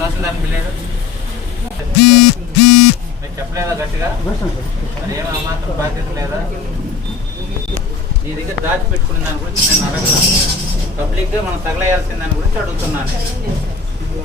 లేదు మీరు చెప్పలేదా గట్టిగా మరి ఏమో మాత్రం బాధ్యత లేదా నీ దగ్గర దాచి పెట్టుకున్న దాని గురించి నేను అడగను పబ్లిక్గా మనం తగలేయాల్సిన దాని గురించి అడుగుతున్నాను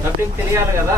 పబ్లిక్ తెలియాలి కదా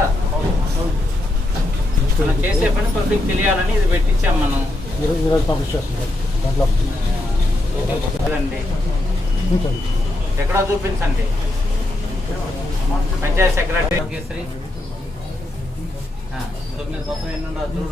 మనం చేసే పని పబ్లిక్ తెలియాలని ఇది పెట్టించాం మనం ఈరోజు పబ్లిష్ ఎక్కడో చూపించండి పంచాయత్ సెక్రటరీ భాగ్యశ్రీ. తొమ్మిది మొత్తం ఎన్ని ఉండవు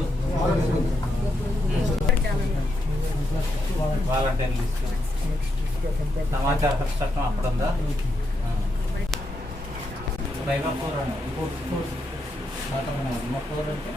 వాలంటీర్ లిస్టు సమాచార చట్టం అక్కడ ఉందా ఆ. పైగా ఫోర్ అండి ఇంకోటి ఫోర్ శాతం ఫోర్ అంటే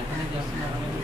ఎక్కడి నుంచి చేస్తున్నారు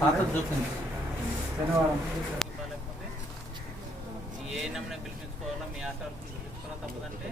పాతది చూపించు ఏ నమ్మని పిలిపించుకోవాలా మీ ఆట పిలిపించుకోవాలో తప్పదంటే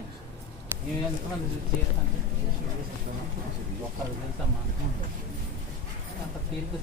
మేము ఎందుకున్నా చేయాలంటే ఒక్కరు తెలుసమ్మా అంత తీర్పు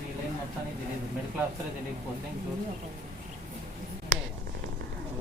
వీళ్ళేం మొత్తానికి తెలియదు మిడిల్ ఆఫీసరే తెలియకపోతే ఇంకోటి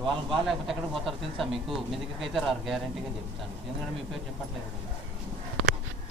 వాళ్ళు బాగాలేకపోతే ఎక్కడ పోతారు తెలుసా మీకు? మీ దగ్గరికి అయితే రారు గ్యారంటీగా చెప్తాను. ఎందుకంటే మీ పేరు చెప్పట్లేదు కదా.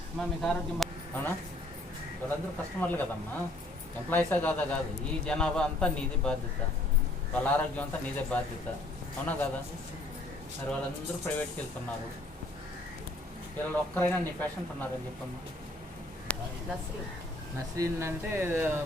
అమ్మా మీకు ఆరోగ్యం అవునా? వాళ్ళందరూ కస్టమర్లు కదమ్మా. ఎంప్లాయీసా కాదా కాదు. ఈ జనాభా అంతా నీది బాధ్యత. వాళ్ళ ఆరోగ్యం అంతా నీదే బాధ్యత. అవునా కదా? మరి వాళ్ళందరూ ప్రైవేట్కి వెళ్తున్నారు. వీళ్ళు ఒక్కరైనా నీ పేషెంట్ ఉన్నారని చెప్పమ్మా. నస్రీన్. అంటే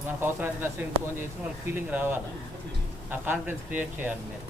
మనకు అవసరానికి నస్రీన్ ఫోన్ చేసి వాళ్ళకి ఫీలింగ్ రావాలి? ఆ కాన్ఫిడెన్స్ క్రియేట్ చేయాలి మీరు.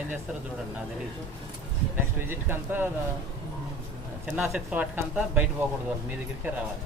ఏం చేస్తారో చూడండి నాకు తెలియదు నెక్స్ట్ విజిట్కి అంతా చిన్న చిత్త వాటికంతా బయట పోకూడదు వాళ్ళు మీ దగ్గరికే రావాలి.